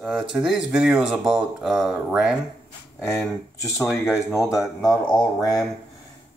Uh, today's video is about uh, RAM and just to let you guys know that not all RAM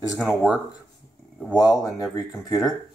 is going to work well in every computer.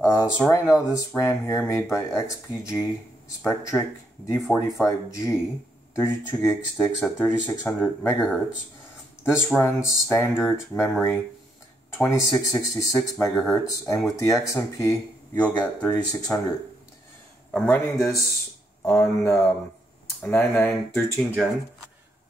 Uh, so right now this RAM here made by XPG Spectrix D45G 32 gig sticks at 3600 megahertz. This runs standard memory 2666 megahertz and with the XMP you'll get 3600. I'm running this on um, a 9913 gen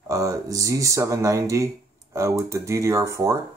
uh, Z790 uh, with the DDR4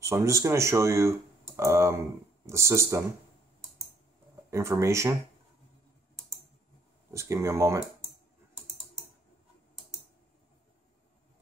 so I'm just going to show you um, the system information. Just give me a moment.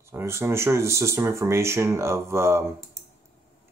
So I'm just going to show you the system information of um,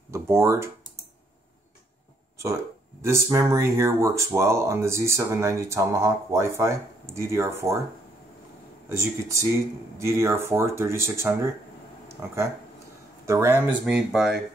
the board. So this memory here works well on the Z790 Tomahawk Wi-Fi DDR4 as you can see DDR4 3600 okay. The RAM is made by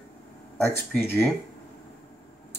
XPG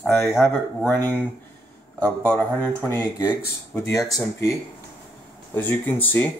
I have it running about 128 gigs with the XMP as you can see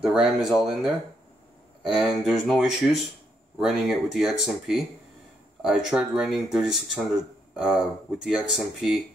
the RAM is all in there and there's no issues running it with the XMP I tried running 3600 uh, with the XMP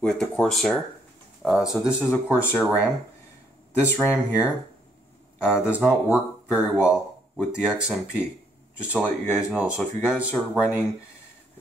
with the Corsair. Uh, so this is a Corsair RAM this RAM here uh, does not work very well with the XMP, just to let you guys know. So if you guys are running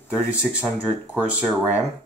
3600 Corsair RAM,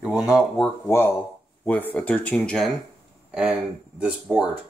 it will not work well with a 13 gen and this board,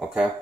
okay?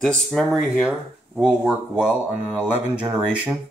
This memory here will work well on an 11 generation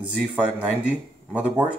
Z590 motherboard.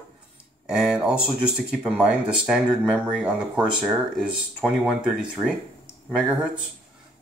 And also just to keep in mind, the standard memory on the Corsair is 2133 megahertz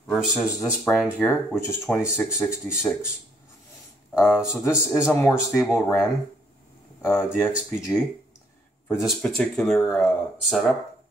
versus this brand here, which is 2666. Uh, so this is a more stable RAM, uh, the XPG, for this particular uh, setup,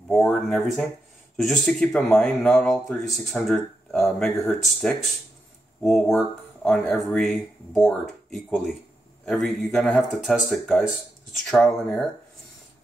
board and everything. So just to keep in mind, not all 3600 uh, megahertz sticks will work on every board equally. Every You're going to have to test it, guys. It's trial and error.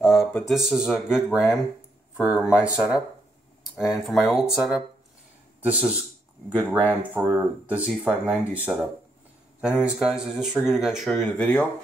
Uh, but this is a good RAM for my setup. And for my old setup, this is good RAM for the Z590 setup. So anyways guys, I just figured guys show you the video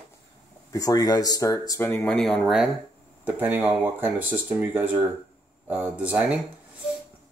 before you guys start spending money on RAM, depending on what kind of system you guys are uh, designing.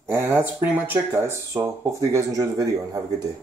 And that's pretty much it guys. So hopefully you guys enjoy the video and have a good day.